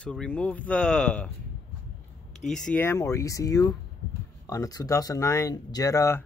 to remove the ECM or ECU on a 2009 Jetta.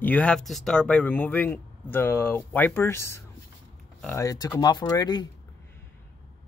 You have to start by removing the wipers. Uh, I took them off already.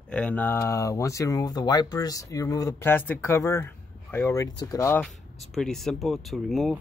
And uh, once you remove the wipers you remove the plastic cover. I already took it off. It's pretty simple to remove.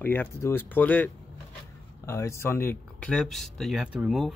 All you have to do is pull it. Uh, it's only clips that you have to remove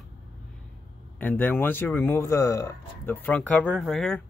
and then once you remove the the front cover right here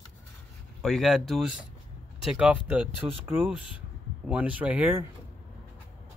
all you gotta do is take off the two screws. One is right here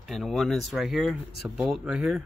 and one is right here. It's a bolt right here.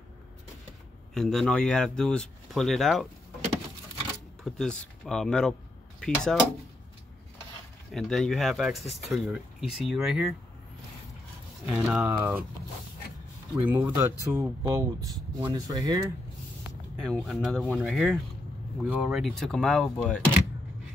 And then all you gotta do is pull it out put this uh, metal piece out and then you have access to your ECU right here. And uh, remove the two bolts. One is right here and another one right here. We already took them out but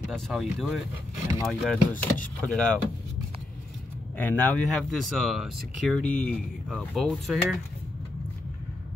that's how you do it. And all you gotta do is just put it out. And now you have this uh, security uh, bolts right here.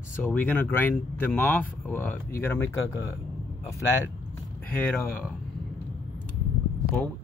So we're gonna grind them off. Uh, you gotta make like a, a flat head uh, bolt.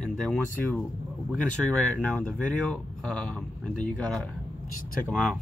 And then once you we're gonna show you right now in the video um, and then you gotta just take them off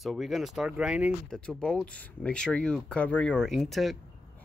so we're gonna start grinding the two bolts. Make sure you cover your intake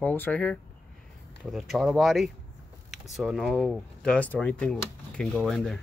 holes right here for the throttle body so no dust or anything can go in there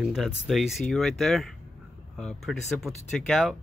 and that's the ECU right there. Uh, pretty simple to take out.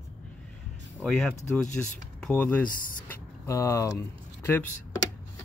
All you have to do is just pull this um, clips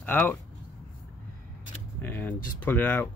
out and just pull it out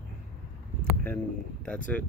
and that's it